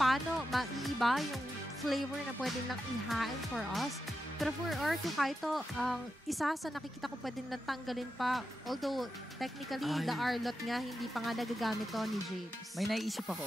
paano maiiba yung flavor na pwede lang ihain for us. Pero for Orto Kaito, ang isa sa nakikita ko pwede lang tanggalin pa. Although, technically, Ay. the Arlot nga, hindi pa nga nagagamit to ni James. May naiisip ako.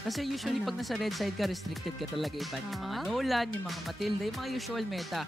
Kasi usually Ano? pag nasa red side ka, restricted ka talaga iban. Yung mga Ah? Nolan, yung mga Matilda, yung mga usual meta.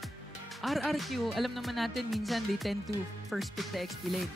RRQ, alam naman natin, minsan they tend to first pick the XP lane.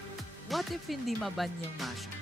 What if hindi maban yung Masha?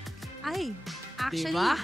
Ay, actually, Diba?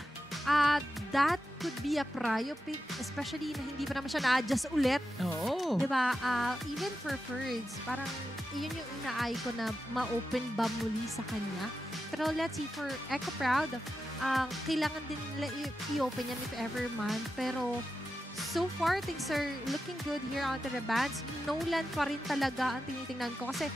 uh, that could be a prio pick, especially na hindi pa naman siya na-adjust ulit. Oo. Di ba? Ah, even for Ferds, parang yun yung inaay ko na ma-open ba muli sa kanya. Pero let's see, for Echo Proud, ang kailangan din nila i-open yan if ever man. Pero so far, things are looking good here on the bands. Nolan pa rin talaga ang tinitingnan ko. Kasi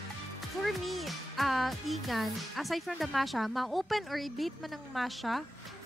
for me, uh, Igan, aside from the Masha, ma-open or i-bait man ng Masha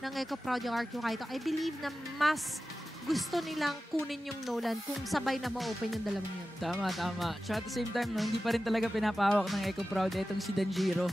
ng Echo Proud yung RQ Kaito, I believe na mas gusto nilang kunin yung Nolan kung sabay na ma-open yung dalawang yun. Tama, tama. Tsaka at the same time, no, hindi pa rin talaga pinapahawak ng Echo Proud itong si Danjiro.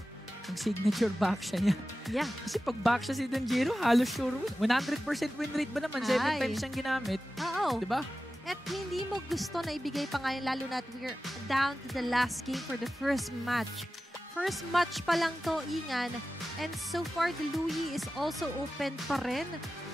Ang signature back siya niya. Yeah. Kasi pag back siya si Danjiro, halos sure win. 100% win rate ba naman? 7 Ay. times siyang ginamit. Oo. Di ba? At hindi mo gusto na ibigay pa ngayon, lalo na we're down to the last game for the first match. First match pa lang to, Ingan. And so far, the Louis is also open pa rin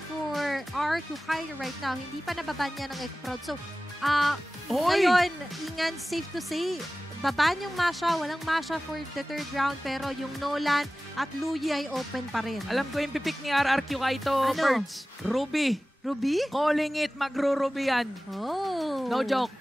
for R to hire right now. Hindi pa nababan niya ng Ekprod. So, ah Oy! ngayon, Ingan, safe to say, baban yung Masha, walang Masha for the third round, pero yung Nolan at Louis ay open pa rin. Alam ko yung pipick ni RRQ Kaito, Ano? Birds. Ruby. Ruby? Calling it, magro-Ruby yan. Oh. No joke.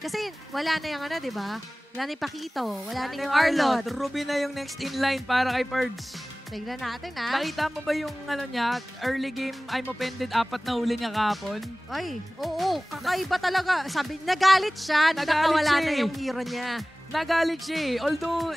Kasi wala na yung ano, di ba? Wala na yung Pakito, wala, na yung Arlot. Ruby na yung next in line para kay Birds. Tignan natin, ha? Nakita mo ba yung ano niya, early game I'm offended, apat na huli niya kahapon? Ay, oo, kakaiba talaga. Sabi, nagalit siya, Nagalit nakawala siya na eh. yung hero niya. Nagalit siya eh. Although,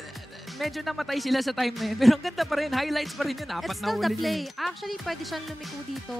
medyo namatay sila sa time na yun. Pero ang ganda pa rin. Highlights pa rin yun. Apat It's na still the play. niya. Actually, pwede siyang lumiko dito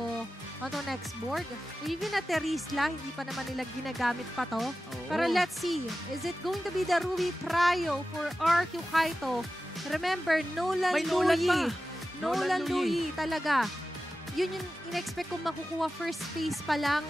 on the next board. Even at Terisla, hindi pa naman nila ginagamit pa to. Oo. Pero let's see. Is it going to be the Ruby Prio for RQ Kaito? Remember, Nolan May Nolan Louis. pa. Nolan Nolan. Talaga. Yun yung in-expect kong makukuha first phase pa lang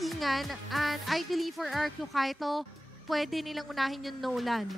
ingan. And I believe for RQ Kaito, pwede nilang unahin yung Nolan.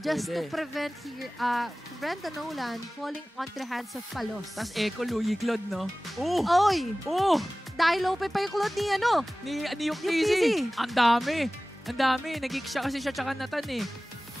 Just to Pwede. prevent here, uh, prevent the Nolan falling onto the hands of Palos. Tapos Echo, Louis Claude, no? Oh! Oy! Oh! Dahil open pa yung kulot ni ano? Ni, ni. TZ. Ang dami. Ang dami. Siya kasi siya tsaka Nathan eh.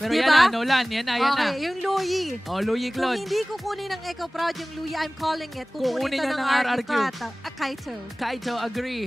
Pero Di yan na, Nolan. Yan na, yan okay, na. yung Louis. Oh, Louis Kung Claude. hindi kukunin ng Echo Proud yung Louis, I'm calling it. Kukunin Kukunin, to na ng, ng RRQ. RRQ. Ah, Kaito. Kaito, agree.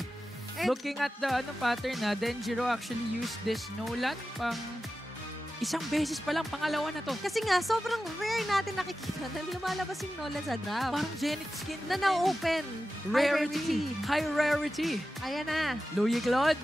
And- Looking at the ano pattern na, Denjiro actually used this Nolan pang isang beses pa lang, pangalawa na to. Kasi nga, sobrang rare natin nakikita na lumalabas yung Nolan sa draft. Parang Zenith skin Na na-open. Rarity. High rarity. Ayan na. Louis Claude.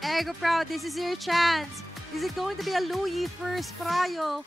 Echo Proud, this is your chance. Is it going to be a Louis first Prayo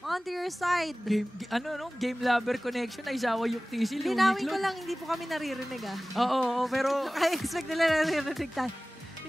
onto your side? Game, ano no? Game lover connection. Aizawa Yuktisi. Louis Linawin ko lang, hindi po kami naririnig ah. Oo, oo, pero... I expect nila naririnig tayo.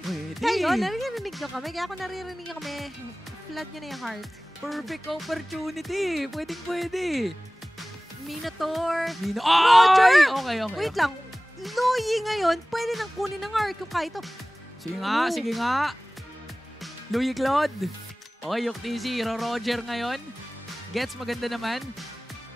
Pwede. Kayo, naririnig nyo kami. Kaya ako naririnig nyo kami, flood nyo na yung heart. Perfect opportunity. Pwedeng pwede. Minotaur. Mino. Roger! Ay! Okay, okay. Wait lang. Louis ngayon, pwede nang kunin ng Arco Kaito. Sige nga, Oo. sige nga. Louis Claude. Okay, Yuktisi. Ro Roger ngayon. Gets, maganda naman.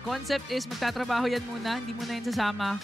Concept is, magtatrabaho yan muna. Hindi mo na yan sasama.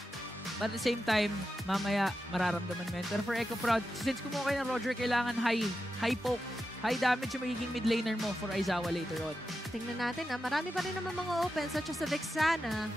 But at the same time, mamaya mararamdaman mo yan. Pero for Echo Proud, since kumuha kayo ng Roger, kailangan high, high poke, high damage yung magiging mid laner mo for Aizawa later on. Tingnan natin ha. Marami pa rin naman mga open such as sa Vexana.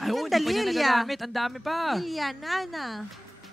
Ay, oh, hindi pa niya nagagamit. Ang dami pa. Lilia, Nana.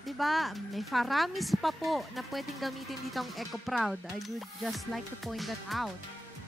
Diba? May Faramis pa po na pwedeng gamitin dito ang Echo Proud. I would just like to point that out.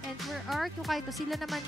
And for Arco Kaito, sila naman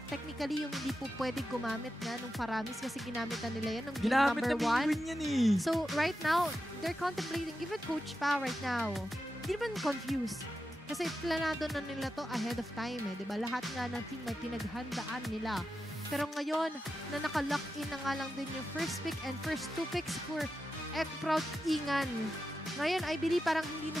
technically yung hindi po pwedeng gumamit na nung Faramis kasi ginamit na nila yan nung game Ginamit number na one. win yan eh. So, right now, they're contemplating, give it Coach Pa right now. Hindi naman confused. Kasi planado na nila to ahead of time eh. 'di ba Lahat nga ng team may pinaghandaan nila. Pero ngayon, na naka-lock in na nga lang din yung first pick and first two picks for Ek Proud Ingan. Ngayon, I believe parang hindi na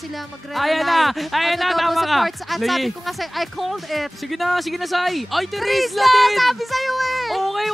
sila magre-rely Ayan na! Ayan na! Tama ka! At sabi ko nga sa'yo, I called it. Sige na! Sige na, Sai! Ay, Teres Trisla! din! Sabi sa'yo eh! Okay,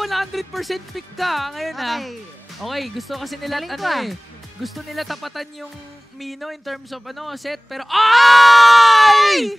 100% pick ka ngayon ah. Okay. Okay, gusto kasi nila Galing ano ah. eh. gusto nila tapatan yung Mino in terms of ano, set. Pero, ay!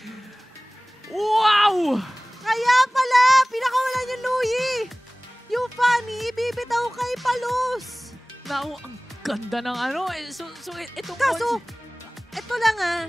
Wow! Kaya pala, pinakawalan yung Louie. Yung funny, bibitaw kay Palos. Nau, ang ganda ng ano. eh, So, so it- itong Kaso, ito lang ah,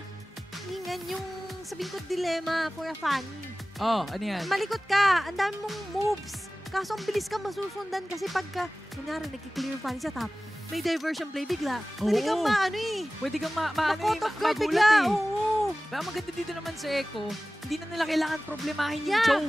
ingan yung sabihin ko dilema for a funny. Oh, ano yan? Malikot ka, ang dami mong moves. Kaso ang bilis ka masusundan kasi pagka, kunyari, nagki-clear funny sa top, may diversion play bigla. Pwede kang Oo. maano eh. Pwede kang ma, ma, ano, eh, Ma-caught off ma- guard magulat bigla. eh. Oo. Pero ang maganda dito naman sa Echo, hindi na nila kailangan problemahin yung Yeah. Chow.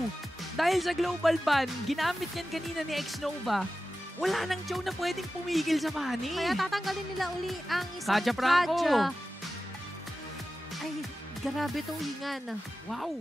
Dahil sa global ban, ginamit yan kanina ni X-Nova. Wala nang Chow na pwedeng pumigil sa Manny. Kaya tatanggalin nila uli ang isang Katja Franco. Katja. Ay, grabe tong hingan. wow.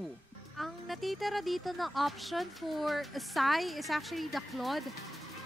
Ang natitira dito na option for Sai is actually the Claude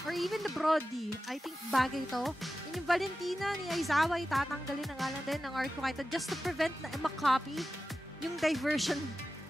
or even the Brody. I think bagay to. And yung Valentina ni Aizawa, itatanggalin na nga lang din ng Arco Kaito just to prevent na makopy yung diversion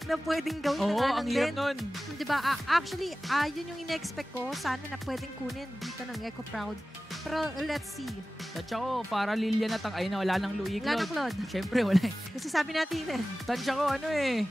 na pwedeng gawin na Oo, nga ang lang hirap din. nun. Diba? Ah, actually, ah, yun yung in-expect ko. Sana na pwedeng kunin dito ng Echo Proud. Pero let's see. Tansya ko, para Lilia na tang... Ay na, wala nang Louis Wala na. Claude. Siyempre, wala eh. Kasi sabi natin eh. Tansya ko, ano eh.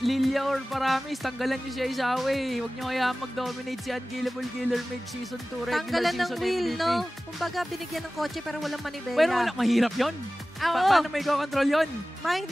Lilia or Paramis, tanggalan nyo siya Isawa eh. Huwag nyo kaya mag-dominate si Unkillable Killer Mage Season 2 regular Tanggalan ng season wheel, MVP. no? Kumbaga, binigyan ng kotse pero walang manibela. Pero wala, mahirap yon. Ah, Pa- oo. paano may control yon? Mind.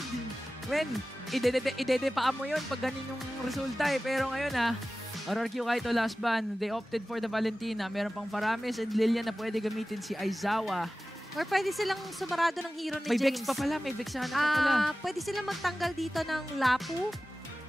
Men, idedede, idedepaan mo yun pag ganun yung resulta eh. Pero ngayon ah, RRQ Kaito last ban, they opted for the Valentina. Meron pang Faramis and Lilian na pwede gamitin si Aizawa. Or pwede silang sumarado ng hero ni May James. Vex pa pala, may Vexana pa pala. Ah, pwede silang magtanggal dito ng Lapu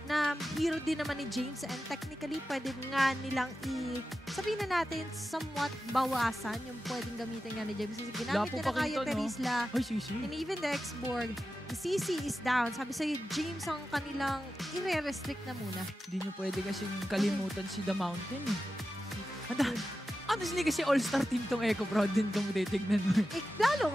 na hero din naman ni James and technically pwede nga nilang i sabihin na natin somewhat bawasan yung pwedeng gamitin nga ni James kasi ginamit Lapu niya na kaya kinto, no? Terisla Ay, sisi. and even the X-Borg the CC is down sabi sa'yo James ang kanilang i-restrict na muna Hindi nyo pwede kasing kalimutan si The Mountain eh. Honestly kasi all-star team tong Echo Proud din kung titignan mo. eh. eh lalong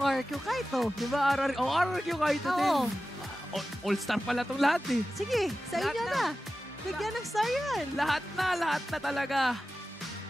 RQ Kaito Di ba? RR, oh, RRQ Kaito din. Oo. Ah, All-star pala tong lahat eh. sige sa Lahat inyo na. na bigyan ng star yan Lahat na, lahat na talaga.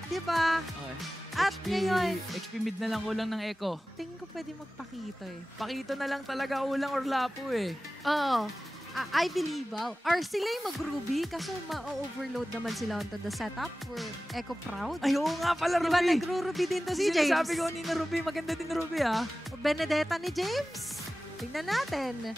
diba Okay. at XP, ngayon XP mid na lang kulang ng Echo. tingin ko pwede magpakita eh Pakito na lang talaga ulang or lapo eh. Oo. Ah, I believe, wow. Or sila yung mag-Ruby, kaso ma-overload naman sila onto the setup for Echo Proud. Ay, oo nga pala, Di ba Ruby. nagro-Ruby din to si James? sabi ko ni na Ruby, maganda din Ruby ah. Benedetta ni James. Tingnan natin.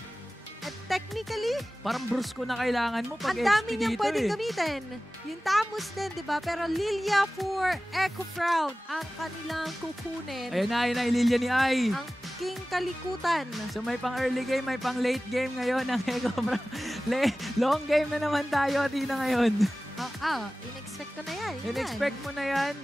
At technically, Parang brusco na kailangan mo pag ang dami niyang pwedeng eh. gamitin. Yung Tamus din, di ba? Pero Lilia for Echo Proud ang kanilang kukunin. Ayun na, ayun na, Lilia ni Ai. Ang King Kalikutan. So may pang early game, may pang late game ngayon ng Echo Pro. Le- long game na naman tayo, Tina, ngayon. Oh, ah, in-expect ko na yan. In-expect mo na yan.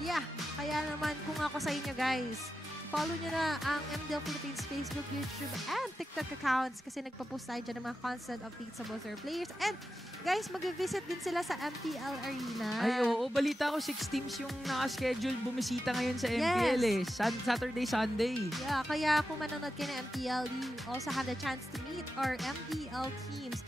Yeah, kaya naman kung ako sa inyo guys, follow nyo na ang MDL Philippines Facebook, YouTube, and TikTok accounts kasi nagpa-post tayo dyan ng mga constant updates sa both our players. And guys, mag-visit din sila sa MPL Arena. Ay, oo. Balita ko, six teams yung naka-schedule bumisita ngayon sa MPL eh. Sun- Saturday, Sunday. Yeah, kaya kung manonood kayo ng MPL, you also had a chance to meet our MPL teams.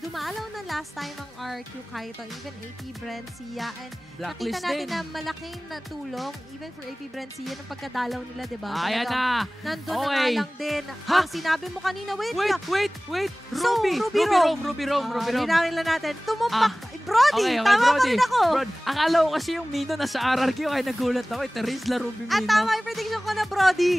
Dumalaw na last time ang RQ Kaito, even AP Brencia, and Blacklist nakita natin din. na malaking natulong, even for AP Brencia, nung pagkadalaw nila, di ba? Ayan na. Nandun na nga Okay. lang din. Ha? Ang sinabi mo kanina, wait, Wait, lang. wait, wait. So, Ruby. Ruby Ruby Rome. Ruby Rome. Ah, Ruby Rome. linawin lang natin. Tumumpak. Brody, Okay, okay, tama Brody. pa rin ako. Brod, akala ko kasi yung Mino nasa RRQ kaya nagulat ako. Eh, Terisla Ruby Mino. At tama yung prediction ko na Brody.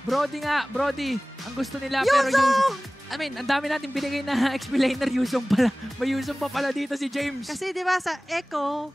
Brody nga, Brody. Ang gusto nila pero Yusong! yung... I mean, ang dami natin binigay na explainer Yusong pala. May Yusong pa pala dito si James. Kasi di ba sa Echo,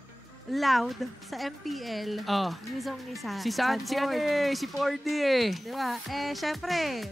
Loud, sa MPL, oh, Yuzong ni Sa. si San, si ano eh, si Fordy eh. Di ba? Eh, syempre,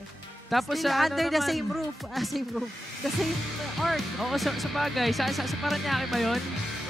Tapos still sa ano under the naman, same roof. Ah, same roof. The same uh, org. Oo, sa, sa bagay. Sa, sa, sa Paranaque ba yun?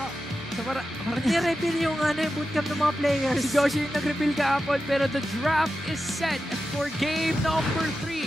Oh. Sa para, Paranaque. I-reveal yung ano, yung bootcamp ng mga players. Si Joshi yung nag-reveal kahapon pero the draft is set for game number 3.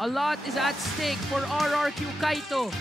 A lot is at stake for RRQ Kaito.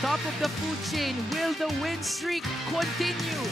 Top of the food chain, will the win streak continue?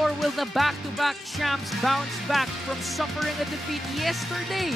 Or will the back-to-back champs bounce back from suffering a defeat yesterday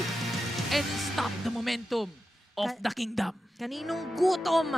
and stop the momentum of Ka- the kingdom? Kaninong gutom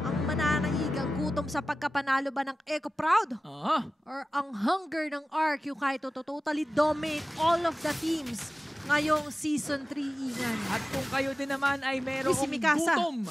ang mananaig ang gutom sa pagkapanalo ba ng Echo Proud? Ah, Or ang hunger ng RQ Kaito to totally dominate all of the teams ngayong season 3 ingan. At kung kayo din naman ay merong si gutom,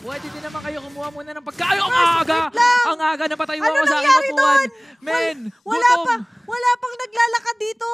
pwede din naman kayo kumuha muna ng pagkain. Ang aga! Ang aga na patayo Ano ako sa aking upuan. Men, Wala gutom. pa, wala pang naglalakad dito.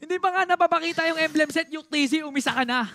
Hindi pa nga napapakita yung emblem set, yung TZ, umisa ka na.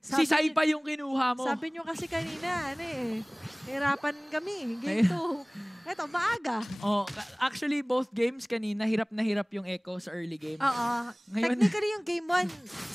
si Sai pa yung kinuha mo. Sabi nyo kasi kanina, ano eh, hirapan kami. Game 2. Eto, maaga. Oh, actually, both games kanina, hirap na hirap yung Echo sa early game. Oo. Ngayon- Technically, yung game 1,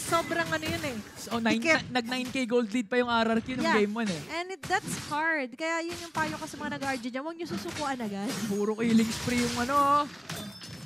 sobrang ano yun eh. So, nine, Dikit. na- nag 9k gold lead pa yung RRQ ng Yeah. game 1 eh. And it, that's hard. Kaya yun yung payo ko sa mga nag-RG dyan. Huwag nyo susukuan agad. Puro killing spree yung ano, oh.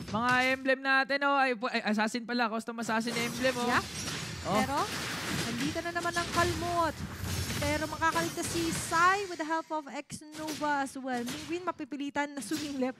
Mga emblem natin, oh. Ay, pu- ay, assassin pala, custom assassin emblem, oh. Yeah. Oh. Pero, nandito na naman ang kalmot. Pero makakaligtas si Sai with the help of X-Nova as well. Mingwin mapipilitan na swing left.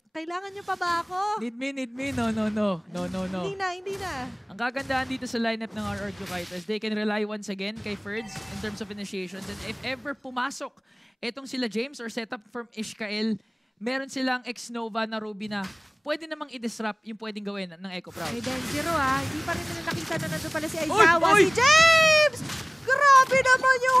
Kailangan nyo pa ba ako? Need me, need me. No, no, no. No, no, no. Hindi na, hindi na. Ang kagandahan dito sa lineup ng RRQ Kaito is they can rely once again kay Ferds in terms of initiations. And if ever pumasok etong sila James or setup from Ishkael, meron silang ex-Nova na Ruby na pwede namang i-disrupt yung pwedeng gawin ng Echo Proud. May Denjiro ah. Hindi pa rin nila nakita na nandun pala si Oy! Aizawa. Oy! Si James! Grabe naman yung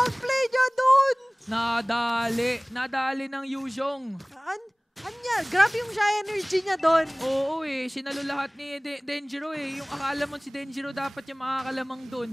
outplay niya doon! Nadali. Nadali ng Yuzhong. An anya, grabe yung siya energy niya doon. Oo eh, sinalo lahat ni De- Denjiro eh. Yung akala mo si Denjiro dapat yung makakalamang doon.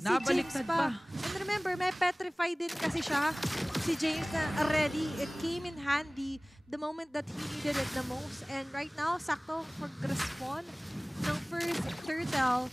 Si Nabaliktad James pa. And remember, may petrify din kasi siya. Si James na already, it came in handy the moment that he needed it the most. And right now, sakto pag-respawn ng first turtle.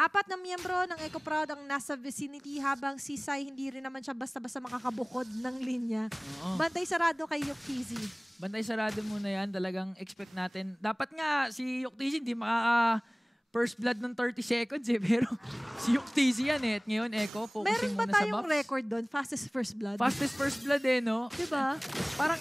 Apat na miyembro ng Echo Proud ang nasa vicinity habang si Sai hindi rin naman siya basta-basta makakabukod ng linya. Oo. Bantay sarado kay Yukizi. Bantay sarado muna yan. Talagang expect natin. Dapat nga si Yuktizi hindi makaka first blood ng 30 seconds eh. Pero si Yuktizi yan eh. At ngayon, Echo, focusing Meron ba muna sa tayong buffs. record doon? Fastest first blood? Fastest first blood eh, no? diba? Parang,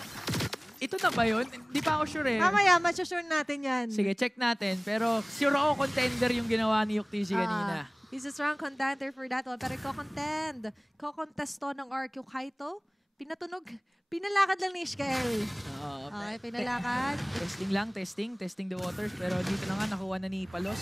ito na ba yun? Hindi pa ako sure eh. Mamaya, masusure natin yan. Sige, check natin. Pero sure ako contender yung ginawa ni kanina. Ah, he's a strong contender for that one. Pero ko-contend. Ko-contest to ng RQ Kaito. Pinatunog. Pinalakad lang ni Ishkael. Oo. Okay, pinalakad. Testing lang, testing, testing the waters. Pero dito na nga, nakuha na ni Palos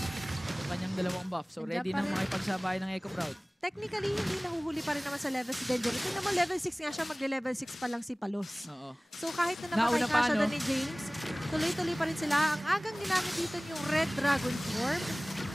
yung kanyang dalawang buff. So Nandiyan ready pa nang rin. makipagsabay ng Echo Proud. Technically, hindi nahuhuli pa rin naman sa level si Denjo. Tingnan mo, level 6 nga siya. Magle-level 6 pa lang si Palos. Oo. So kahit na namatay Nauna nga pa, siya no? doon ni James, tuloy-tuloy pa rin sila. Ang agang ginamit dito yung Red Dragon form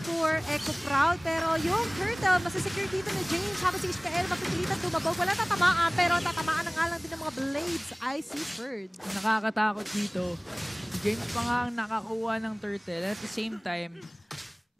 for Echo Proud. Pero yung Turtle, masasecure dito ni James. Habang si Ishkael, mapipilitan tumabog. Wala tatamaan, pero tatamaan na nga lang din ng mga blades. I see bird. Nakakatakot dito, James pa nga ang nakakuha ng turtle. At the same time,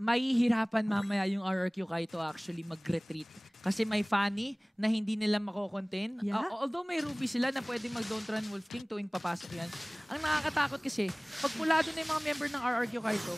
mahihirapan mamaya yung RRQ Kaito actually mag-retreat. Kasi may Fanny na hindi nila mako-contain. Yeah. Al- although may Ruby sila na pwedeng mag-Don't Run Wolf King tuwing papasok yan. Ang nakakatakot kasi, pag pulado na yung mga member ng RRQ Kaito,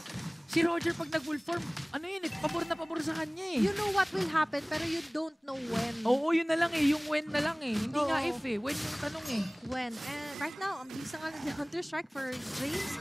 si Roger pag nag-wolf form, ano yun eh, pabor na pabor sa kanya eh. You know what will happen, pero you don't know when. Oo, yun na lang eh. Yung when na lang eh. Hindi nga Oo. if eh. When yung tanong eh. When. And right now, ang bisa nga ng Hunter Strike for James.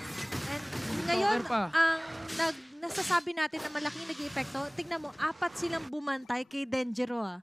And ngayon, ang nag, nasasabi natin na malaking nag epekto tignan mo, apat silang bumantay kay Denjiro ah.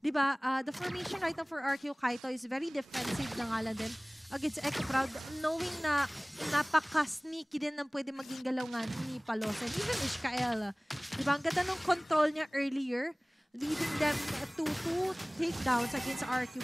Di ba? Ah, the formation right now for RQ Kaito is very defensive na nga lang din against Echo Proud, knowing na napaka-sneaky din ng pwede maging galaw nga ni Palos and even Ishkael. ah. Di ba? Ang ganda ng control niya earlier, leading them to two takedowns against RQ.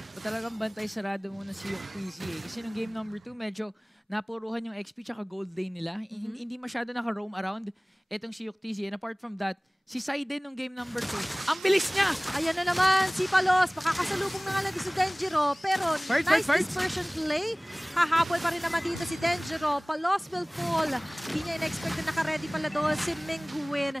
So, talagang bantay sarado muna si Yok Queasy eh. Kasi nung game number 2, medyo napuruhan yung XP tsaka gold day nila. Mhm. Hindi masyado naka-roam around etong si Yok TZ. And apart from that, si Sai din nung game number 2, ang bilis niya! Ayan na naman, si Palos. Makakasalubong na nga lang din si Denjiro. Pero Bird, nice bird. dispersion play. Hahabol pa rin naman dito si Denjiro. Palos will fall. Hindi niya in-expect na naka-ready pala doon si Mingguin.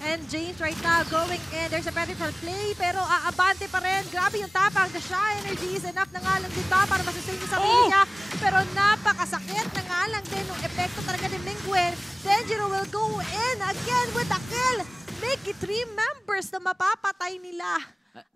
And James right now going in. There's a petrify play. Pero aabante pa rin. Grabe yung tapang. The Shy energy is enough na nga lang ba para masustain yung sarili Oh! niya. Pero napakasakit na nga lang din yung epekto talaga ni Mingguin. Denjiro will go in again with a kill. Make it three members na mapapatay nila.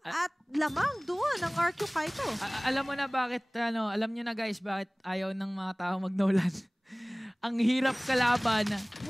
At lamang doon ang RQ Kaito. a- alam mo na bakit, ano, alam nyo na guys, bakit ayaw ng mga tao mag-Nolan. ang hirap kalaban.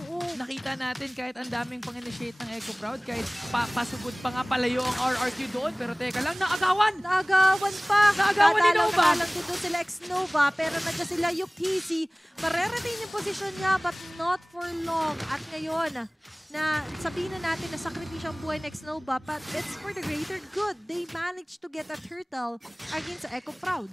Oo. Nakita natin kahit ang daming pang-initiate ng Echo Proud, kahit pa pasugod pa nga palayo ang RRQ doon, pero teka lang, naagawan! Naagawan pa. Naagawan ni Nova. na lang din doon sila ex-Nova, pero nandiyan sila Yuktisi. Mareretain yung posisyon niya, but not for long. At ngayon, na sabihin na natin na sakripisyo ang buhay ng ex-Nova, but it's for the greater good. They managed to get a turtle against Echo Proud.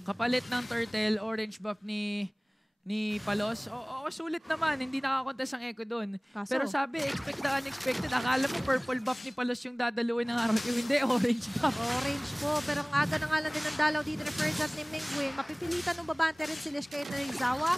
Kapalit ng turtle, orange buff ni ni Palos. Oo, oo, sulit naman. Hindi nakakontes ang Echo doon. Kaso- Pero sabi, expect the unexpected. Akala mo purple buff ni Palos yung dadaluin ng RRQ. Hindi, orange buff. Orange po, pero ang aga na nga lang din ng dalaw dito ng first half ni Mingwin. Mapipilitan ng babante rin si Lishka na Rizawa.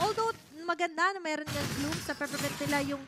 Although maganda na meron ng glooms na prevent nila yung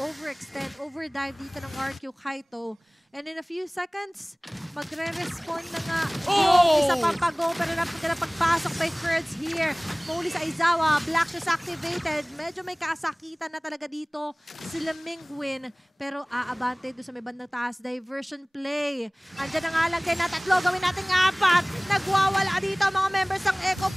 overextend, overdive dito ng RQ Kaito. And in a few seconds, magre-respond na nga Oh! yung isa pang pag-go. Pero napagka pagpasok by Kurds here. Mahuli sa Aizawa, Black Shoes activated. Medyo may kasakitan na talaga dito sila Mingwin. Pero aabante doon sa may bandang taas. Diversion play. Andyan na nga lang din na tatlo. Gawin natin apat. Nagwawala dito mga members ng Echo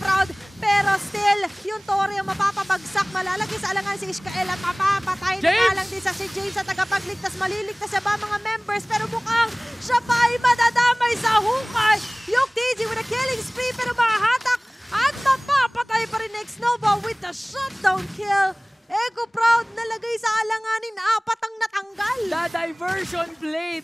Proud. Pero still, yung Tori ang mapapabagsak. Malalagay sa alangan si Ishkael at mapapatay na nga lang din sa si James sa tagapagligtas. Maliligtas sa ba mga members? Pero mukhang siya pa ay madadamay sa hukay. Yung TG with a killing spree pero mahahatak at mapapatay pa rin next Nova with a shutdown kill. Echo Proud nalagay sa alanganin. Apat ang natanggal. The diversion play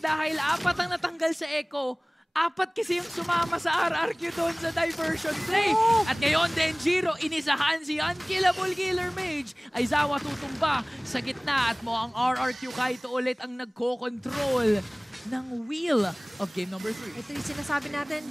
dahil apat ang natanggal sa Echo. Apat kasi yung sumama sa RRQ doon sa diversion play. At ngayon, Denjiro, inisahan si Unkillable Killer Mage. Aizawa tutumba sa gitna at mo ang RRQ Kaito ulit ang nagko-control ng wheel of game number 3. Ito yung sinasabi natin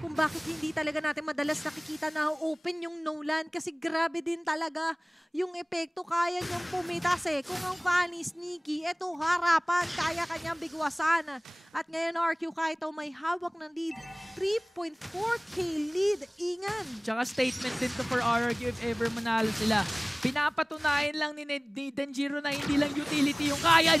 kung bakit hindi talaga natin madalas nakikita na open yung Nolan kasi grabe din talaga yung epekto. Kaya niyang pumitas eh. Kung ang funny, sneaky, eto harapan, kaya kanyang bigwasan. At ngayon RQ Kaito may hawak ng lead. 3.4k lead. Ingan. Tsaka statement din to for RRQ if ever manalo sila. Pinapatunayan lang ni, ni Denjiro na hindi lang utility yung kaya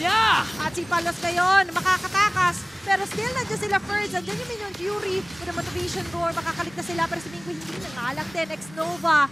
niya! At si Palos ngayon, makakatakas. Pero still, nandiyan sila first. Nandiyan yung Minion Fury with a motivation roar. Makakaligtas sila. Pero si Minggu hindi na ngalang din. Ex-Nova.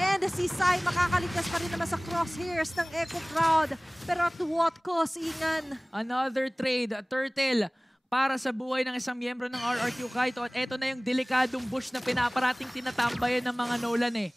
And si Sai makakaligtas pa rin naman sa crosshairs ng Echo Proud. Pero at what cost, Ingan? Another trade, a turtle para sa buhay ng isang miyembro ng RRQ Kaito. At eto na yung delikadong bush na pinaparating tinatambayan ng mga Nolan eh.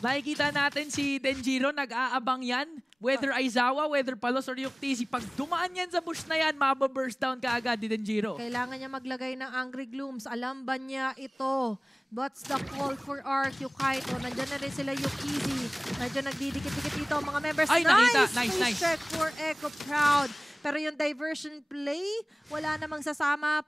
Nakikita natin si Denjiro, nag-aabang yan. Whether Aizawa, whether Palos or Yuktisi, pag dumaan yan sa bush na yan, mababurst down ka agad ni Denjiro. Kailangan niya maglagay ng Angry Glooms. Alam ba niya ito? What's the call for RQ Kaito? Nandiyan na rin sila Yukizi. Nandiyan nagdidikit-dikit dito ang mga members. Ay, nakita. Nice, Nice nice. check for Echo Proud. Pero yung diversion play, wala namang sasama.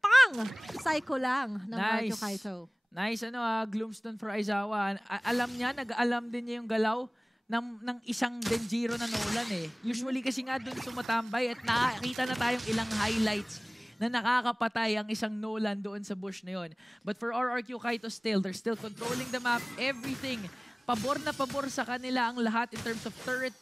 Pang! Psycho lang ng Nice. Kaito. Nice ano ah, Gloomstone for Aizawa. Alam niya, nag-alam din niya yung galaw ng, ng isang Denjiro na Nolan eh. Usually kasi nga doon sumatambay at nakakita na tayong ilang highlights na nakakapatay ang isang Nolan doon sa bush na yon. But for RRQ Kaito still, they're still controlling the map, everything. Pabor na pabor sa kanila ang lahat in terms of turret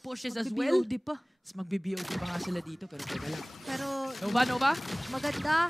pushes as well. Magbi-BOD pa. Mas magbi-BOD pa nga sila dito, pero teka lang. Pero Nova, Nova? maganda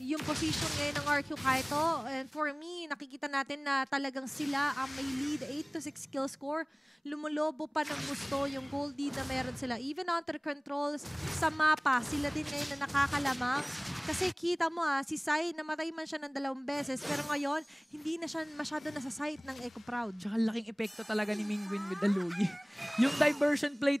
yung position ngayon ng RQ Kaito. And for me, nakikita natin na talagang sila ang may lead 8 to 6 kill score. Lumulobo pa ng gusto yung gold lead na meron sila. Even under controls sa mapa, sila din ngayon na nakakalamang. Kasi kita mo ah, si Sai, namatay man siya ng dalawang beses. Pero ngayon, hindi na siya masyado nasa sight ng Echo Proud. Tsaka laking epekto talaga ni Mingwin with the Louie. yung diversion play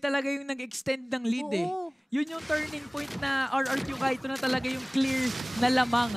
talaga yung nag-extend ng lead eh. Yun yung turning point na RRQ Kaito na talaga yung clear na lamang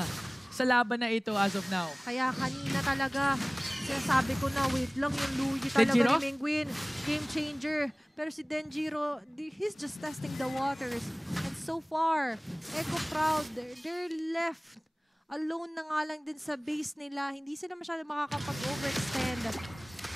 sa laban na ito as of now. Kaya kanina talaga, sinasabi ko na, wait lang yung Luigi talaga Denjiro? ni Mingwin. Game changer. Pero si Denjiro, he's just testing the waters. And so far, Echo Proud, they're, they're left alone na nga lang din sa base nila. Hindi sila masyado makakapag-overextend.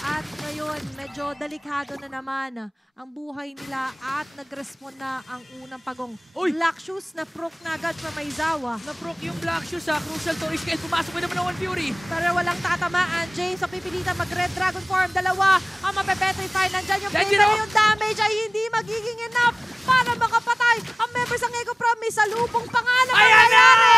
At ngayon, medyo delikado na naman ang buhay nila at nag-respond na ang unang pagong. Uy! Black Shoes na proc na agad from Aizawa. Na-proc yung Black Shoes sa Crucial to Scale. Pumasok pa naman ng One Fury. Pero walang tatamaan. James ang pipilitan mag-Red Dragon form. Dalawa ang mapepetrify. Nandyan yung play. Pero yung damage ay hindi magiging enough para makapatay ang members ng Eco Prom may salubong pangalan ang nangyari.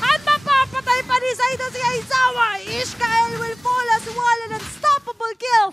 At mapapatay pa ni Zaido si Aizawa. Ishkael will fall as well. An unstoppable kill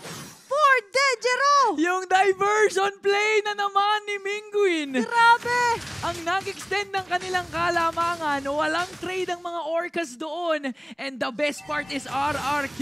for Dejero. Yung diversion play na naman ni Minguin. Grabe. Ang nag-extend ng kanilang kalamangan. Walang trade ang mga Orcas doon. And the best part is RRQ.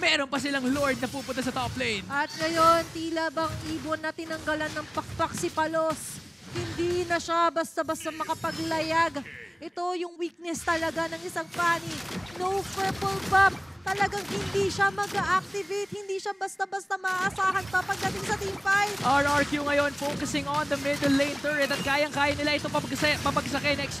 Meron pa silang Lord na pupunta sa top lane. At ngayon, tila bang ibon na tinanggalan ng pakpak si Palos. Hindi na siya basta-basta makapaglayag. Ito yung weakness talaga ng isang Fanny. No purple buff. Talagang hindi siya mag-activate. Hindi siya basta-basta maaasahan pa pagdating sa team fight. RRQ ngayon focusing on the middle lane turret at kayang-kaya nila ito papagsa- papagsakin next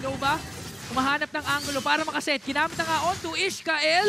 Nova. Kumahanap ng angulo para makaset. Kinamit na nga onto Ishkael.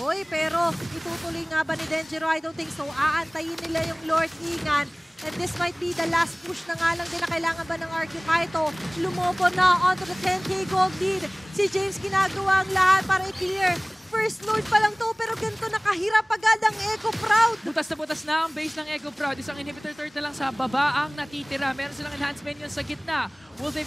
Uy, pero itutuloy nga ba ni Denjiro? I don't think so. Aantayin nila yung Lord Ingan. And this might be the last push na nga lang din na kailangan ba ng RQ Kaito. Lumobo na onto the 10k gold lead. Si James ginagawa ang lahat para i-clear. First Lord pa lang to, pero ganito nakahirap agad ang Echo Proud. Butas na butas na ang base ng Echo Proud. Isang inhibitor turret na lang sa baba ang natitira. Meron silang enhanced minions sa gitna. Will they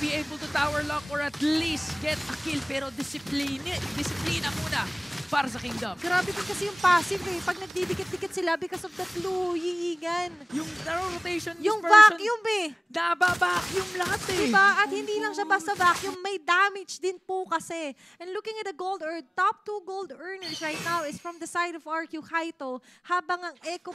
be able to tower lock or at least get a kill? Pero discipline, disiplina muna para sa Kingdom. Grabe din kasi yung passive eh. Pag nagdidikit-dikit sila because of that blue yiingan. Yung narrow rotation Yung dispersion, vacuum eh. Naba-vacuum lahat eh. Diba? At hindi lang siya basta vacuum, may damage din po kasi. And looking at the gold or top two gold earners right now is from the side of RQ Kaito. Habang ang Echo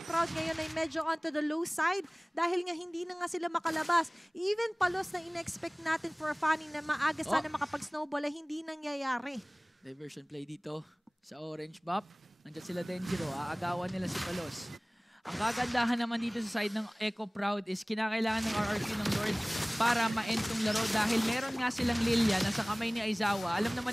Proud ngayon ay medyo onto the low side dahil nga hindi na nga sila makalabas. Even palos na in-expect natin for a funny na maaga sana makapag-snowball ay hindi nangyayari. Diversion play dito sa orange buff. Nandiyan sila Denjiro. Aagawan nila si Palos. Ang kagandahan naman dito sa side ng Echo Proud is kinakailangan ng RRQ ng Lord para ma-end tong laro dahil meron nga silang Lilia na sa kamay ni Aizawa. Alam naman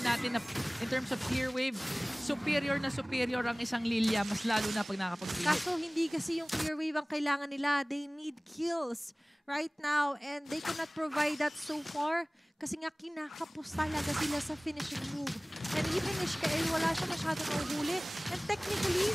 natin na in terms of clear wave, superior na superior ang isang Lilia, mas lalo na pag nakapag Kaso hindi kasi yung clear wave ang kailangan nila. They need kills right now and they cannot provide that so far kasi nga kinakapos talaga sila sa finishing move. And even Ishkael, wala siya masyado nauhuli. And technically,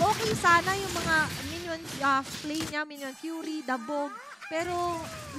okay sana yung mga minion uh, play niya, Minion Fury, Dabog. Pero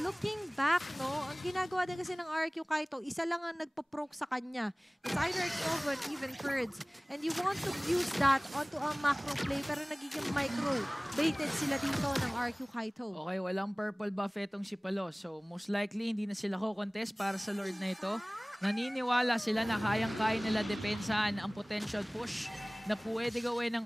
looking back, no, ang ginagawa din kasi ng RQ Kaito, isa lang ang nagpo-proc sa kanya. It's either Exnova or even Purds. And you want to use that onto a macro play pero nagiging micro. Baited sila dito ng RQ Kaito. Okay, walang purple buff etong si Palos. So, most likely, hindi na sila ko-contest para sa Lord na ito. Naniniwala sila na kayang-kaya nila depensahan ang potential push na pwede gawin ng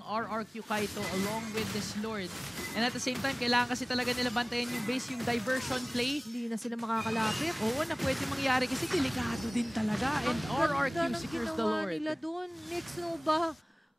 RRQ Kaito along with this Lord. And at the same time, kailangan kasi talaga nila bantayan yung base, yung diversion play. Hindi na sila makakalapit. Oo, na pwede mangyari kasi delikado din talaga. And Ang RRQ secures the Lord. nila doon. Next no ba?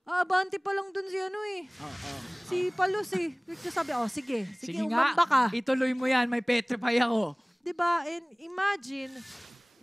Abante pa lang doon si ano eh. Oo. Si Palos eh. Victor sabi, oh sige, sige, Sige umamba ka. ituloy mo yan. May petrify ako. 'Di ba? And imagine,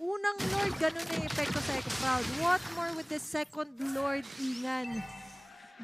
unang Lord, ganun na yung epekto sa Echo Proud. What more with the second Lord, Ingan?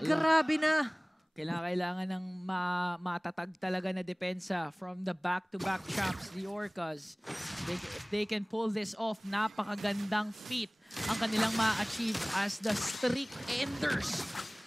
Grabe na. Kailangan, kailangan ng ma matatag talaga na depensa from the back-to-back champs, the Orcas. They, if they can pull this off, napakagandang feat ang kanilang ma-achieve as the streak enders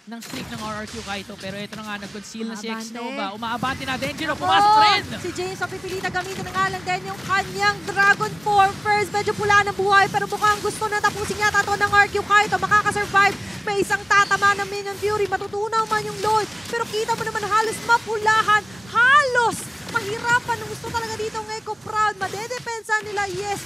ng streak ng RRQ Kaito. Pero ito na nga, nag-conceal na si. X-Nova. Umaabante na. Denjiro, pumasok Oh, rin! Si James ang pipilitan gamitin ng alang din yung kanyang Dragon Form. First, medyo pula ng buhay pero mukhang gusto na tapusin yata ito ng RQ Kaito. Makakasurvive. May isang tatama ng Minion Fury. Matutunaw man yung Lord. Pero kita mo naman halos mapulahan. Halos mahirapan. Gusto talaga dito ng Echo Proud. Madedepensa nila, yes.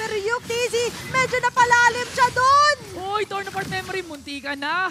Pero yung TZ, medyo napalalim siya doon. Uy, torn apart memory, munti ka na.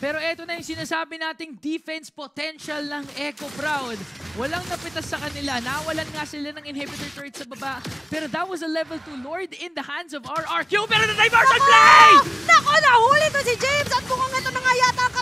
Pero eto na yung sinasabi nating defense potential ng Echo Proud. Walang napitas sa kanila. Nawalan nga sila ng inhibitor turret sa baba. Pero that was a level 2 Lord in the hands of RRQ. Pero na diversion play! Nako, nahuli to si James at mukhang ito na nga yata ang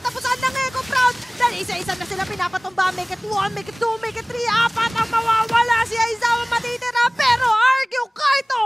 Proud. Dahil isa-isa na sila pinapatumba. Make it one, make it two, make it three. Apat ang mawawala. Si Aizawa matitira. Pero RQ Kaito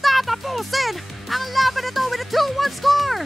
tatapusin ang laban nito with a 2-1 score.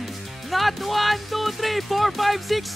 Not 1, 2, 3, 4, 5, 6,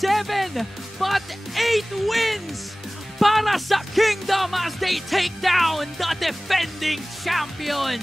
7, but 8 wins para sa Kingdom as they take down the defending champions.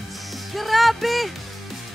Grabe!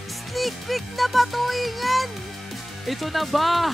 Sneak peek na ba to, Ingan? Ito na ba?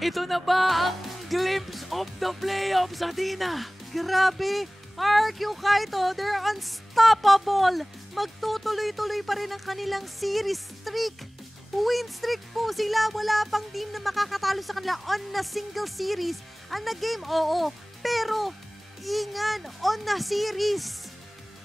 Ito na ba ang glimpse of the playoffs, Athena? Grabe! RQ Kaito, they're unstoppable! Magtutuloy-tuloy pa rin ang kanilang series streak. Win streak po sila. Wala pang team na makakatalo sa kanila on na single series. Ang na-game, oo. Pero, ingan, on na series.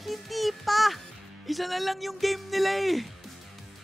Hindi pa. Isa na lang yung game nila eh.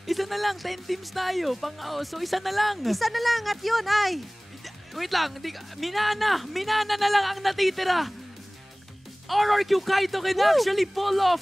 Isa na lang, 10 teams tayo. Pang, oh, so isa na lang. Isa na lang at yun ay Wait lang, hindi, ka- Minana! Minana na lang ang natitira. RRQ Kaito can Woo! actually pull off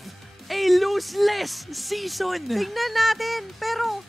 a loseless season. tingnan natin. Pero,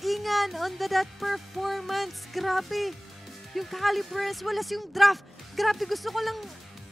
ingan on the that performance. Grabe. Yung calibers, walas yung draft. Grabe, gusto ko lang,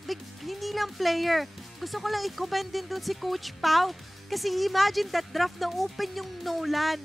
big- hindi lang player. Gusto ko lang i-commend din dun si Coach Pau. Kasi imagine that draft na open yung Nolan.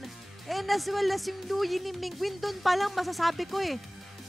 And as well as yung Louie ni Mingwin, dun pa lang masasabi ko eh.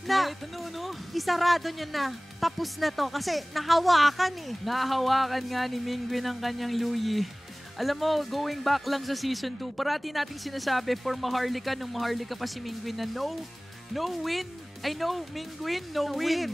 Na Kahit ano, no? isarado niya na. Tapos na to. Kasi nahawakan eh. Nahawakan nga ni Mingwin ang kanyang Louis. Alam mo, going back lang sa season 2, parati nating sinasabi for Maharlika nung Maharlika pa si Mingwin na no, no win. I know, Mingwin, no, No win. win.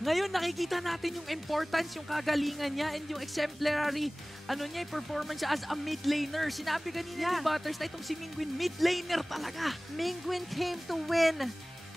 Ngayon, nakikita natin yung importance, yung kagalingan niya, and yung exemplary ano niya, performance as a mid laner. Sinabi kanina Yeah. ni Butters na itong si Mingwin, mid laner talaga. Mingwin came to win.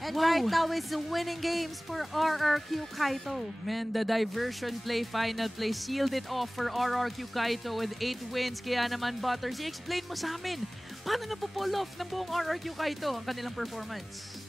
And Wow. right now is winning games for RRQ Kaito. Man, the diversion play, final play, sealed it off for RRQ Kaito with 8 wins. Kaya naman, Butters, i-explain mo sa amin, paano na pull off ng buong RRQ Kaito ang kanilang performance?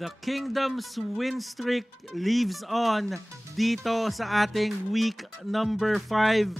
The Kingdom's win streak lives on dito sa ating week number 5.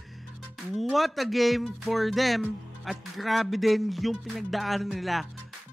What a game for them at grabe din yung pinagdaanan nila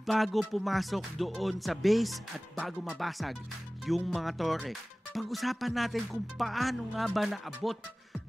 bago pumasok doon sa base at bago mabasag yung mga tore. Pag-usapan natin kung paano nga ba naabot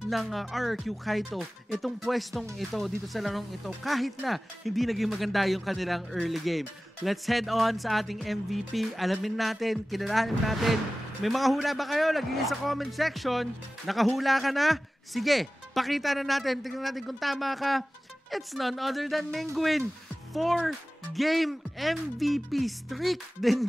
ng uh, RRQ Kaito itong pwestong ito dito sa larong ito kahit na hindi naging maganda yung kanilang early game. Let's head on sa ating MVP. Alamin natin, kilalanin natin. May mga hula ba kayo? Niyo sa comment section. Nakahula ka na? Sige, pakita na natin. Tingnan natin kung tama ka. It's none other than Mingwin. Four game MVP streak din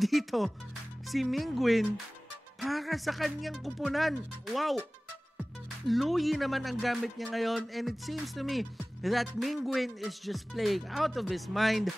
dito. Si Mingwin para sa kanyang kupunan. Wow! Louis naman ang gamit niya ngayon and it seems to me that Mingwin is just playing out of his mind.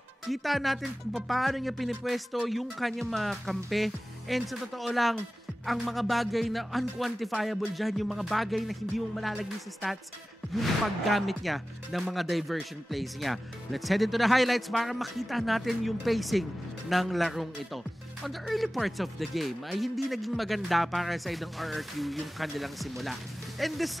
Kita natin kung paano niya pinipwesto yung kanyang mga kampe and sa totoo lang, ang mga bagay na unquantifiable dyan, yung mga bagay na hindi mo malalagay sa stats, yung paggamit niya ng mga diversion plays niya. Let's head into the highlights para makita natin yung pacing ng larong ito on the early parts of the game ay hindi naging maganda para sa ng RRQ yung kanilang simula. And this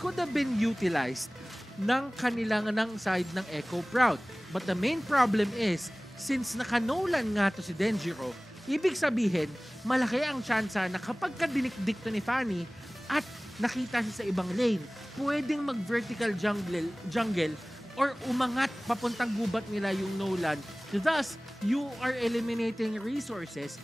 could have been utilized ng kanilang ng side ng Echo Proud. But the main problem is, since naka-Nolan nga to si Denjiro, ibig sabihin, malaki ang tsansa na kapag kadinikdik to ni Fanny at nakita siya sa ibang lane, pwedeng mag-vertical jungle, jungle or umangat papuntang gubat nila yung Nolan. Thus, you are eliminating resources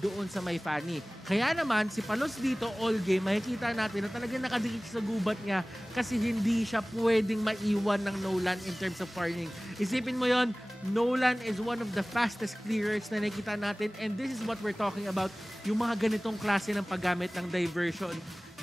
doon sa may Fanny. Kaya naman, si Palos dito all game, makikita natin na talagang nakadikit sa gubat niya kasi hindi siya pwedeng maiwan ng Nolan in terms of farming. Isipin mo yon Nolan is one of the fastest clearers na nakikita natin and this is what we're talking about, yung mga ganitong klase ng paggamit ng diversion.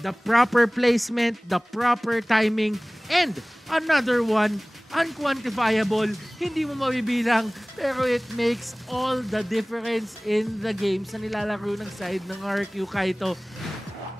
The proper placement, the proper timing, and another one, unquantifiable, hindi mo mabibilang, pero it makes all the difference in the games na nilalaro ng side ng RQ Kaito.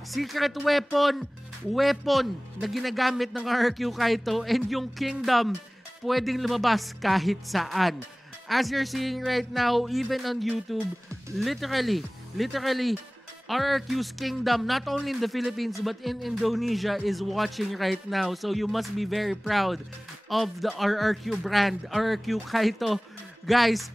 Secret weapon, weapon na ginagamit ng RQ Kaito, and yung Kingdom, pwedeng lumabas kahit saan. As you're seeing right now, even on YouTube, literally, literally, RRQ's Kingdom, not only in the Philippines but in Indonesia, is watching right now. So you must be very proud of the RRQ brand, RRQ Kaito. Guys,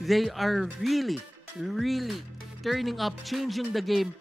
they are really, really turning up, changing the game.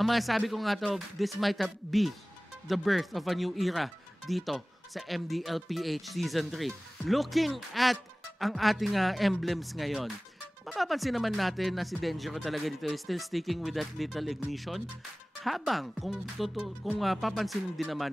Ang masasabi ko nga to, this might be the birth of a new era dito sa MDLPH Season 3. Looking at ang ating ah, emblems ngayon, mapapansin naman natin na si Denjiro talaga dito is still sticking with that little ignition. Habang kung tutu- kung ah, papansinin din naman,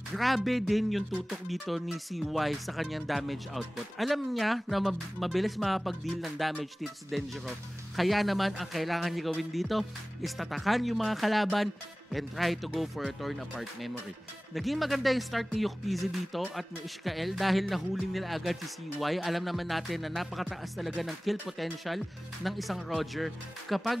grabe din yung tutok dito ni CY sa kanyang damage output. Alam niya na mab- mabilis makapag-deal ng damage dito si Denjiro. Kaya naman ang kailangan niya gawin dito is tatakan yung mga kalaban and try to go for a torn apart memory. Naging maganda yung start ni Yukpizi dito at ni Ishkael dahil nahuli nila agad si CY. Alam naman natin na napakataas talaga ng kill potential ng isang Roger kapag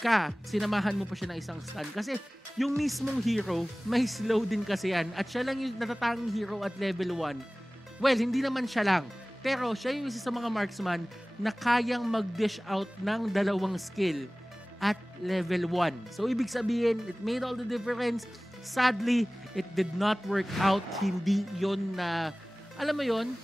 ka sinamahan mo pa siya ng isang stun. Kasi yung mismong hero, may slow din kasi yan. At siya lang yung natatanging hero at level 1. Well, hindi naman siya lang. Pero siya yung isa sa mga marksman na kayang mag-dish out ng dalawang skill at level 1. So ibig sabihin, it made all the difference. Sadly, it did not work out. Hindi yon na, alam mo yon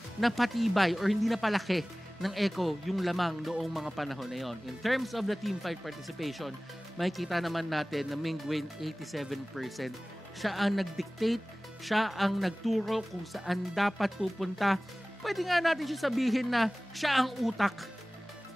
napatibay or hindi na palaki ng Echo yung lamang noong mga panahon na yon. In terms of the team fight participation, makikita naman natin na Mingwin 87%. Siya ang nag-dictate, siya ang nagturo kung saan dapat pupunta. Pwede nga natin siya sabihin na siya ang utak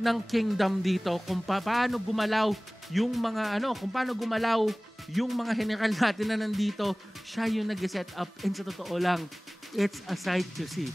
ng kingdom dito kung pa- paano gumalaw yung mga ano, kung paano gumalaw yung mga general natin na nandito, siya yung nag-set up and sa totoo lang, it's a sight to see.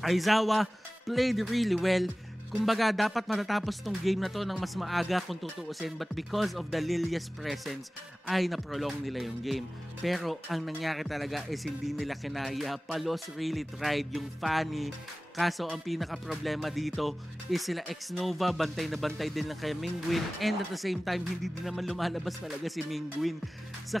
Aizawa played really well. Kumbaga, dapat matatapos tong game na to ng mas maaga kung tutuusin. But because of the Lilia's presence, ay na-prolong nila yung game. Pero ang nangyari talaga is hindi nila kinaya. Palos really tried yung Fanny. Kaso ang pinaka-problema dito is sila Ex-Nova, bantay na bantay din lang kay Mingwin. And at the same time, hindi din naman lumalabas talaga si Mingwin sa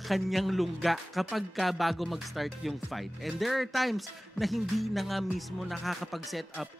kanyang lungga kapag ka bago mag-start yung fight. And there are times na hindi na nga mismo nakakapag-set up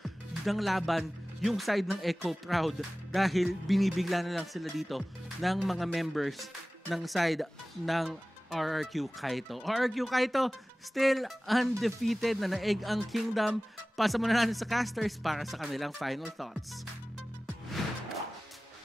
ng laban yung side ng Echo Proud dahil binibigla na lang sila dito ng mga members ng side ng RRQ Kaito. RRQ Kaito still undefeated na naeg ang Kingdom. Pasa muna natin sa casters para sa kanilang final thoughts.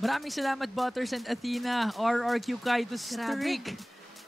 Maraming salamat, Butters and Athena. RRQ Kaito Grabe. streak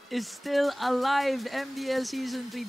is still alive. MDL Season 3.